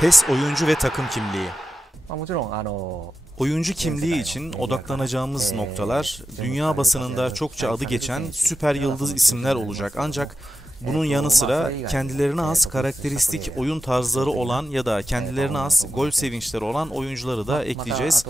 PES oyuncu ve takım kimliği. Oyuncu kimliği için odaklanacağımız noktalar dünya basınında çokça adı geçen süper yıldız isimler olacak ancak bunun yanı sıra kendilerine has karakteristik oyun tarzları olan ya da kendilerine has gol sevinçleri olan oyuncuları da ekleyeceğiz.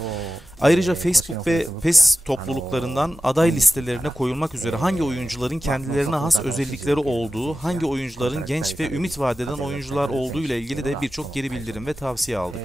Ayrıca Facebook ve PES topluluklarından aday listelerine koyulmak üzere hangi oyuncuların kendilerine has özellikleri olduğu, hangi oyuncuların genç ve ümit vadeden oyuncular olduğu ile ilgili de birçok geri bildirim ve tavsiye aldık.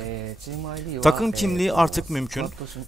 Takım kimliği artık mümkün.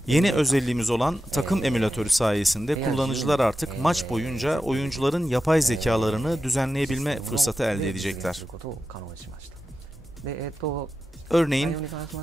Yeni özelliğimiz olan takım emülatörü sayesinde kullanıcılar artık maç boyunca oyuncuların yapay zekalarını düzenleyebilme fırsatı elde edecekler. Örneğin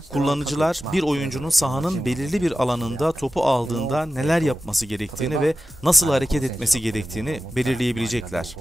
kullanıcılar bir oyuncunun sahanın belirli bir alanında topu aldığında neler yapması gerektiğini ve nasıl hareket etmesi gerektiğini belirleyebilecekler.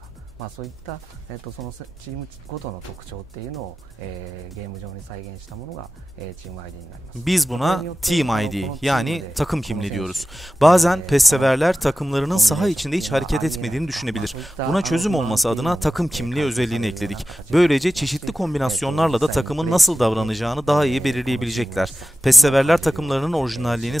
まあ、そういった、えー、とそのチームごとの特徴っていうのを、えーゲーム上に再現したものが、えーチーム ID になります。 Biz buna Team ID yani takım kimliği diyoruz. Bazen PES severler takımlarının saha içinde hiç hareket etmediğini düşünebilir. Buna çözüm olması adına takım kimliği özelliğini ekledik. Böylece çeşitli kombinasyonlarla da takımın nasıl davranacağını daha iyi belirleyebilecekler. PES severler takımlarının orijinalliğini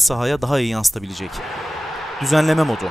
sahaya daha iyi yansıtabilecek. Düzenleme modu.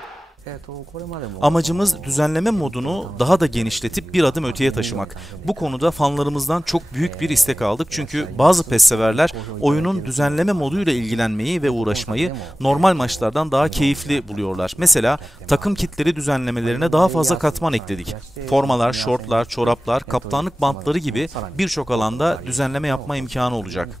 Amacımız düzenleme modunu daha da genişletip bir adım öteye taşımak. Bu konuda fanlarımızdan çok büyük bir istek aldık çünkü bazı PES severler oyunun düzenleme moduyla ilgilenmeyi ve uğraşmayı normal maçlardan daha keyifli buluyorlar. Mesela takım kitleri düzenlemelerine daha fazla katman ekledik. Formalar, şortlar, çoraplar, kaptanlık bantları gibi birçok alanda düzenleme yapma imkanı olacak.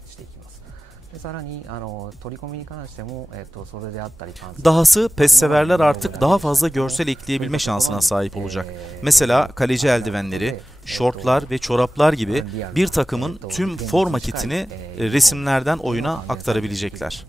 していきますでさらにあの取り込みに関しても、えー、とそれであったりパンツ Dahası PES severler artık daha fazla görsel ekleyebilme şansına sahip olacak. Mesela kaleci eldivenleri, şortlar ve çoraplar gibi bir takımın tüm forma kitini e, resimlerden oyuna aktarabilecekler.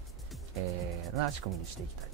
えーな仕組みにしていきたいと思ってます。